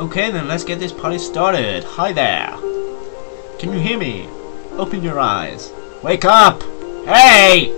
Okay then, let's get this party started. Hi there. Can you hear me? Open your eyes. Wake up! Hey!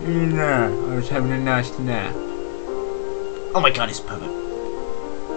Nah, I was having a nice nap. Oh my god, it's pervert.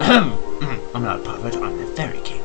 I'm not a pervert, I'm the fairy king.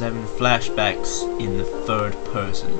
Having flashbacks in the third person.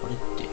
What a dick.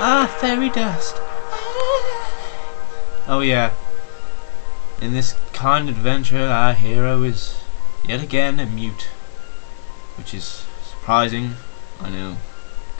Ah, fairy dust. Oh yeah. In this kind adventure, our hero is yet again a mute, which is surprising. I know.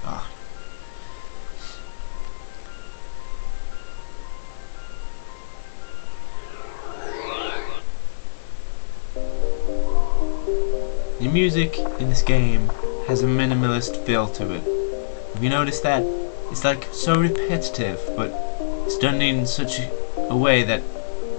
God. The music in this game has a minimalist feel to it. Have you noticed that? It's like so repetitive, but it's done in such a way that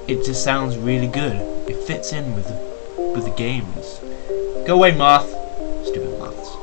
it just sounds really good. It fits in with the, with the games. Go away, moth. Stupid moths.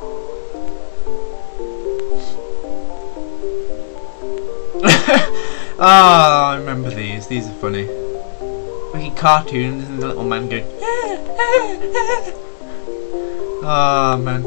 Ah, I remember these. These are funny. Making cartoons and the little man going. Ah, man.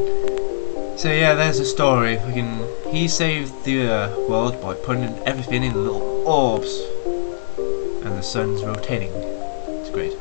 So yeah, there's a story. Fucking, he saved the uh, world by putting everything in little orbs, and the sun's rotating. It's great.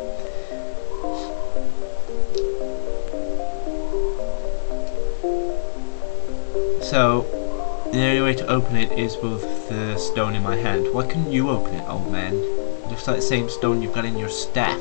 So, the only way to open it is with the stone in my hand. Why couldn't you open it, old man? It looks like the same stone you've got in your staff.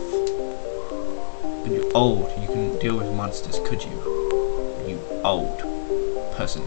But you're old. You couldn't deal with monsters, could you? You old person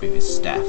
with his staff.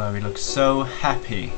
Wow, he looks so happy.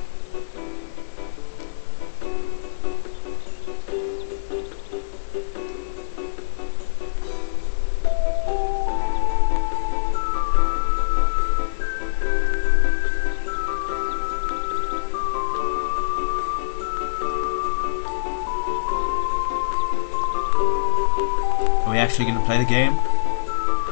Are we actually going to play the game?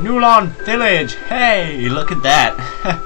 Norune Village! Hey, look at that!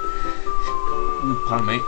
Pardon me.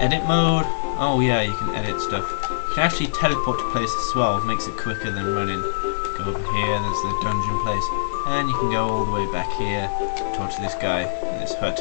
Edit mode. Oh yeah, you can edit stuff. You can actually teleport to places as well. Makes it quicker than running. Go over here. There's the dungeon place, and you can go all the way back here, talk to this guy in this hut.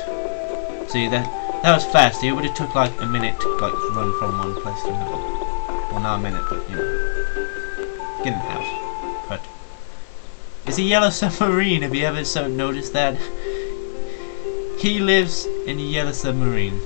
See that? That was fast. It would have took like a minute to like run from one place to another. Well, not a minute, but you know, get in the house. But it's a yellow submarine. Have you ever so noticed that? He lives in a yellow submarine.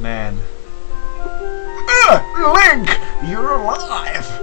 Man. Uh, Link, you're alive.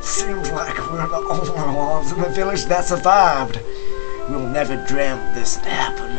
Seems like we're the only ones in the village that survived. We'll never dream this would happen.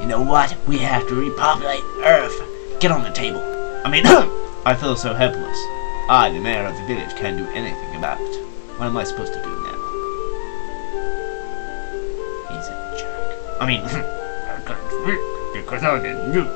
You know what? We have to repopulate Earth. Get on the table. I mean, I feel so helpless. I, the mayor of the village, can't do anything about it. What am I supposed to do I mean, I can't speak because I'm a mute.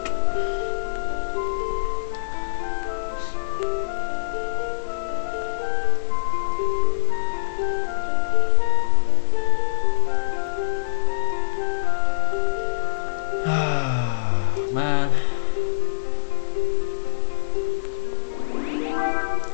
Man.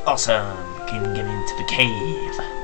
Awesome. Can get into the cave.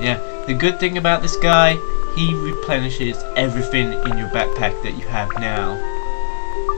Yeah, the good thing about this guy, he replenishes everything in your backpack that you have now.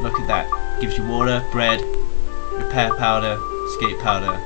Look at that. Gives you water, bread, repair powder, escape powder,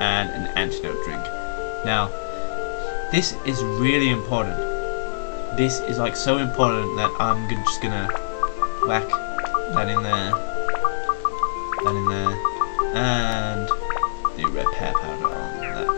and an antidote drink. Now, this is really important. This is like so important that I'm just gonna whack that in there, that in there, and the repair powder on that.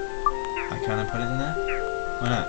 I kind of put it in there. Why not?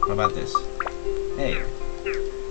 What about this? Hey,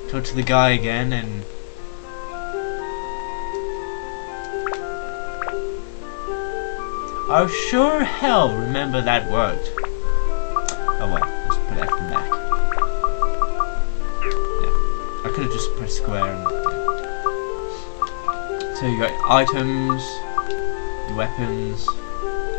talk to the guy again and. I sure hell remember that word. Oh well, let's put F in back. Yeah, I could have just pressed square and. Yeah. So you got items, your weapons,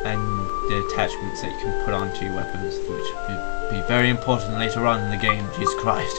and the attachments that you can put onto your weapons, which will be very important later on in the game. Jesus Christ.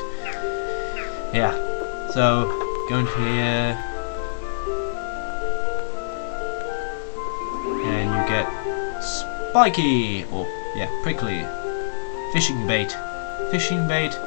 Yeah. So go into here. And you get spiky, or yeah, prickly. Fishing bait. Fishing bait.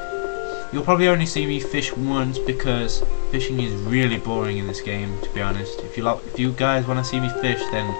You'll probably only see me fish once because fishing is really boring in this game, to be honest. If you like, if you guys want to see me fish, then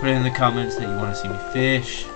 put it in the comments that you want to see me fish,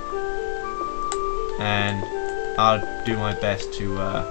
and I'll do my best to uh,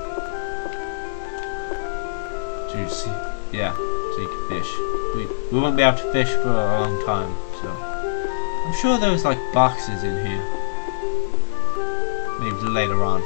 to see, yeah, so you can fish. We we won't be able to fish for a long time, so I'm sure there's like boxes in here. Maybe later on.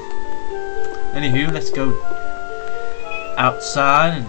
Anywho, let's go outside and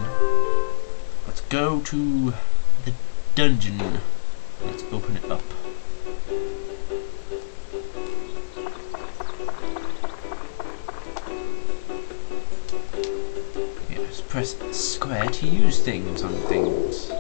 let's go to the dungeon. Let's open it up. Press square to use things on things.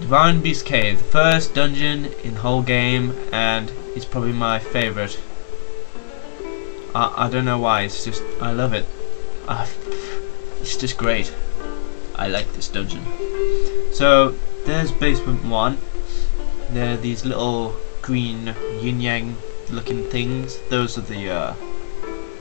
Divine Beast Cave, the first dungeon in the whole game, and it's probably my favorite. I, I don't know why, it's just, I love it. I, it's just great. I like this dungeon. So, there's basement one. There are these little green yin yang looking things. Those are the uh,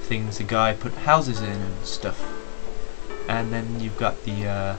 things the guy put houses in and stuff. And then you've got the uh,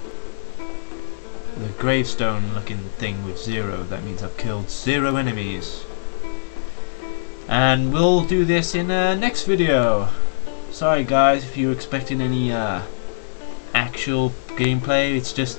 the gravestone looking thing with zero. That means I've killed zero enemies. And we'll do this in a next video. Sorry guys if you're expecting any uh, actual gameplay. It's just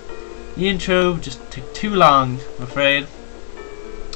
the intro just took too long, I'm afraid.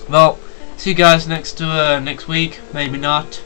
Well, see you guys next uh, next week. Maybe not.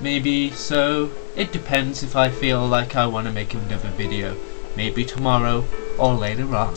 Maybe so. It depends if I feel like I want to make another video. Maybe tomorrow or later on.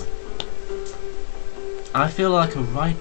I feel like a right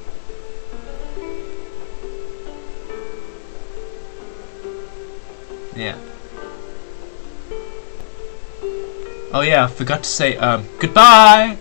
Yeah. Oh yeah, I forgot to say um goodbye